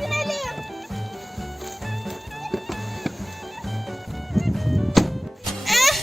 binelim. Eh,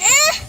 eh.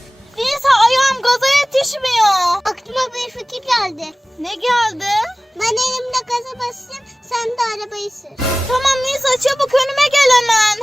Yetişmiyor. Aklıma bir fikir geldi. Ne geldi? Ben elimde gaza basayım, sen de arabayı sür. Tamam Nisa çabuk önüme gel hemen.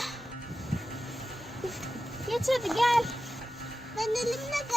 Geç hadi gel.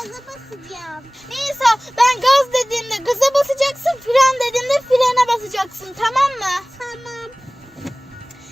Gaza basacağım. Nisa ben gaz dediğimde gaza basacaksın, fren dediğimde frene basacaksın tamam mı? Tamam.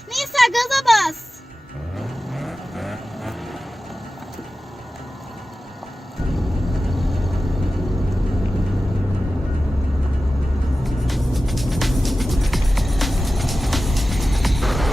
Nisa gaza bas.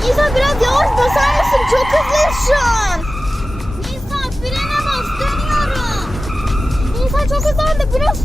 Nisa biraz yavaş basar mısın? Çok hızlı şu an.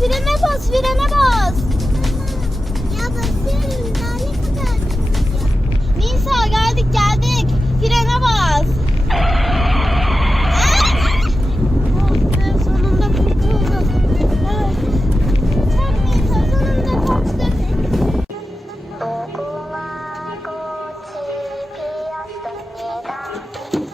Frene bas frene bas.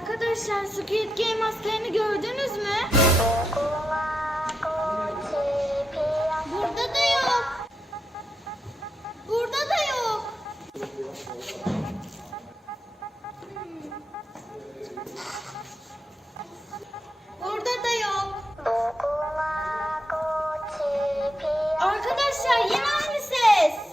Arkadaşlar Squid Game maskelerini gördünüz mü?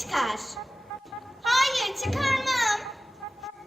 Çıkar. Hayır çıkarmam.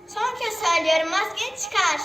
Son kez söylüyorum maskeni çıkar.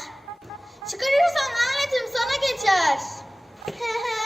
Çıkarırsan lanetim sana geçer.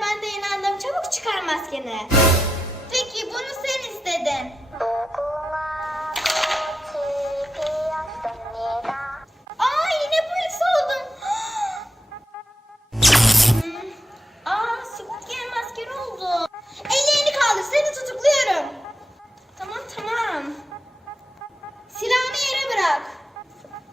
ben de inandım. Çabuk çıkar maskeni.